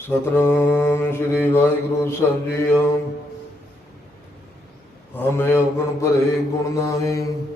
ਸਤਨਾਮ ਸ੍ਰੀ ਵਾਹਿਗੁਰੂ ਸਾਹਿਬ ਜੀਓ ਹਮੇ ਅਵਗੁਣ ਭਰੇ ਗੁਣ ਨਾਹੀ।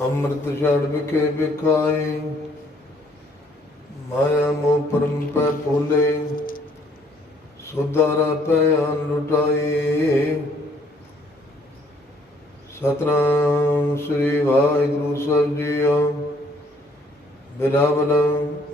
ਅੰਮ੍ਰਿਤ ਛੜ ਵਿਖੇ ਵਿਖਾਏ ਮਾਇਆ ਮੋਹ ਪਰਮ ਪੈ ਭੋਲੇ। ਸੁਧਾਰਾ ਪੈ ਲੁਟਾਈ। ਸਤਨਾਮ ਸ੍ਰੀ ਵਾਹਿਗੁਰੂ ਸਾਹਿਬ ਜੀਓ ਬਿਲਾਵਲ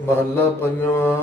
ਮਹੱਲਾ ਪੰਜਵਾਂ।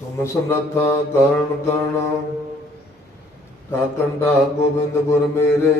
ਤੁਮ ਸਮਰਥਾ ਕਾਰਣ ਕਰਣਾ ਕਾਕੰਡਾ ਗੋਬਿੰਦ ਗੁਰ ਮੇਰੇ।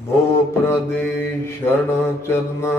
ਮੋਹ ਪ੍ਰਦੀ ਸ਼ਰਨ ਚਰਨਾ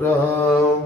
ਰਹਾਉ।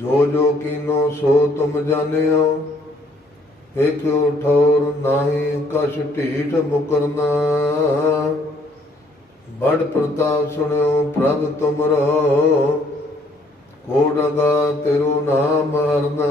ਜੋ ਜੋ ਕੀਨੋ ਸੋ ਤੁਮ ਜਾਣਿਓ, ਵੇਖਿਓ ਠੌਰ ਨਾਹੀ ਕਛ ਢੀਠ ਮੁਕਰਨਾ। ਬੜ ਪ੍ਰਤਾਪ ਸੁਣਿਓ ਪ੍ਰਭ ਤੁਮਰੋ ਕੋਡਗਾ ਤੇਰੋ ਨਾਮ ਹਰਨਾ।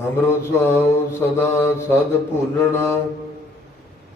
ਹਮਰੋ ਸੁਆਉ ਸਦਾ ਸਦ ਭੂਲਣਾ,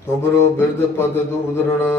ਤੁਮਰੋ ਬਿਰਧ ਪਦ ਦੂਦਰਣਾ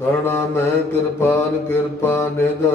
ਕਰਣਾ ਮੈਂ ਕਿਰਪਾਲ ਕਿਰਪਾ ਨਿਧ।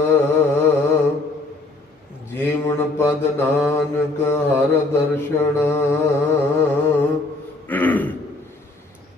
ਜੀਵਨ ਪਦ ਨਾਨਕ ਹਰ ਦਰਸ਼ਨ।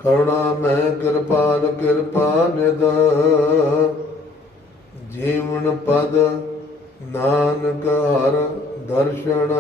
ਕਰੁਣਾ ਮੈਂ ਕਿਰਪਾਲ, ਕਿਰਪਾ ਨਿਦ ਜੀਵਨ ਪਦ ਨਾਨਕ ਹਰ ਦਰਸ਼ਨ।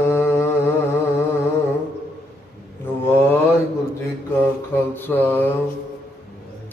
ਵਾਹਿਗੁਰੂ ਜੀ ਕਾ ਖਾਲਸਾ,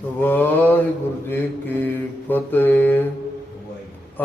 ਵਾਹਿਗੁਰੂ ਜੀ ਕੀ ਫਤਿਹ।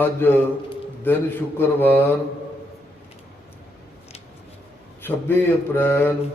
ਅੱਜ ਦਿਨ ਸ਼ੁੱਕਰਵਾਰ 26 ਅਪ੍ਰੈਲ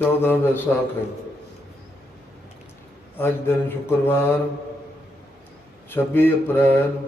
14 ਵਿਸਾਖ ਹੈ। ਅੱਜ ਦਿਨ ਸ਼ੁੱਕਰਵਾਰ 26 ਅਪ੍ਰੈਲ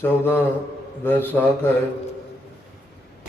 14 ਵਿਸਾਖ ਹੈ।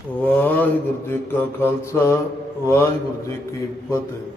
ਵਾਹਿਗੁਰੂ ਜੀ ਕਾ ਖਾਲਸਾ, ਵਾਹਿਗੁਰੂ ਜੀ ਕੀ ਫਤਿਹ।